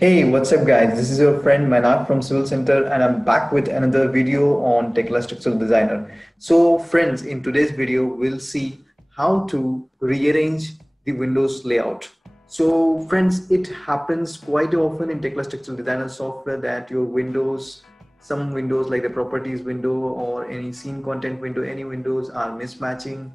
Hey, what's up guys? This is your friend Manak from Civil Center and I'm back with another video on Tekla Structural Designer. So friends, in today's video, we'll see how to rearrange the Windows layout. So friends, it happens quite often in Tekla Structural Designer software that your Windows, some windows like the properties window or any scene content window, any windows are mismatching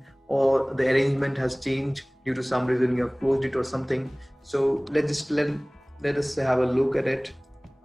or the arrangement has changed due to some reason you have closed it or something. So let's just let let us have a look at it.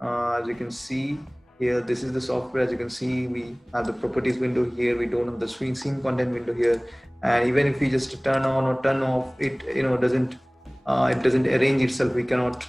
Uh, as you can see here this is the software. As you can see we have the properties window here. We don't have the screen scene content window here. And even if we just turn on or turn off it you know doesn't uh, it doesn't arrange itself. We cannot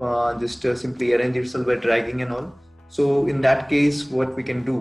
uh, just uh, simply arrange itself by dragging and all. So in that case what we can do?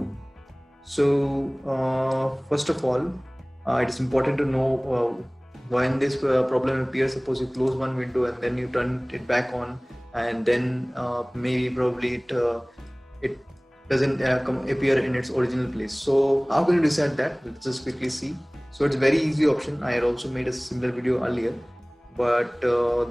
So uh, first of all uh, it is important to know when this problem appears suppose you close one window and then you turn it back on and then uh, maybe probably it uh, it doesn't uh, come, appear in its original place. So how can you decide that? Let's just quickly see. So it's very easy option. I had also made a similar video earlier but uh,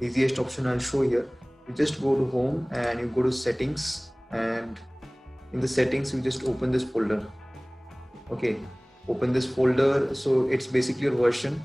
easiest option i'll show here. You just go to home and you go to settings and in the settings you just open this folder. Okay. Open this folder. So it's basically your version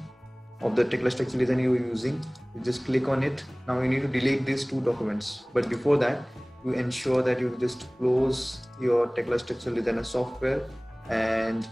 of the Tekla structure design you're using. You just click on it. Now you need to delete these two documents. But before that you ensure that you just close your Tekla structural designer software and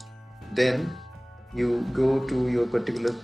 then you go to your particular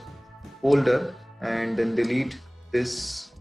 folder and then delete this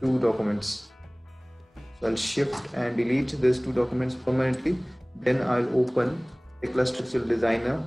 two documents. So I'll shift and delete these two documents permanently. Then I'll open Tekla structural designer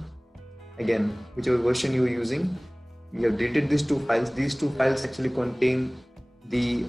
again whichever version you're using we have deleted these two files. These two files actually contain the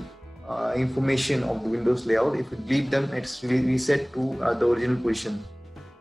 uh, information of the Windows layout. If you delete them, it's reset to uh, the original position.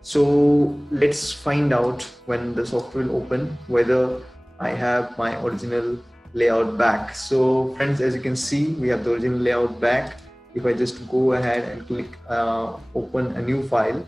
So let's find out when the software will open whether I have my original layout back. So friends, as you can see, we have the original layout back. If I just go ahead and click uh, open a new file,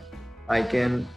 I can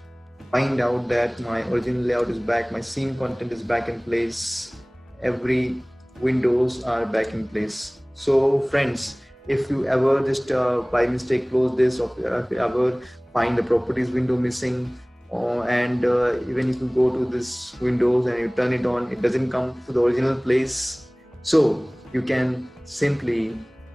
find out that my original layout is back, my scene content is back in place, every windows are back in place. So friends if you ever just uh, by mistake close this or if you ever find the properties window missing uh, and uh, even if you go to this windows and you turn it on it doesn't come to the original place. So you can simply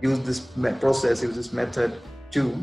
use this process use this method to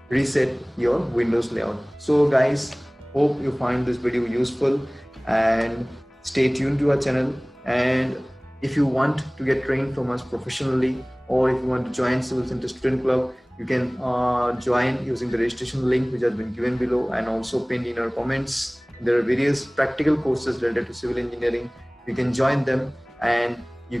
reset your windows layout. So guys hope you find this video useful and stay tuned to our channel. And if you want to get trained from us professionally or if you want to join civil center student club you can uh, join using the registration link which has been given below and also pinned in our comments. There are various practical courses related to civil engineering. You can join them and you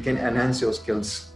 can enhance your skills.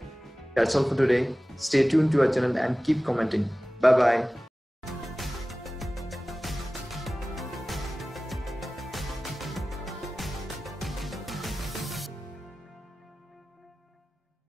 That's all for today. Stay tuned to our channel and keep commenting. Bye bye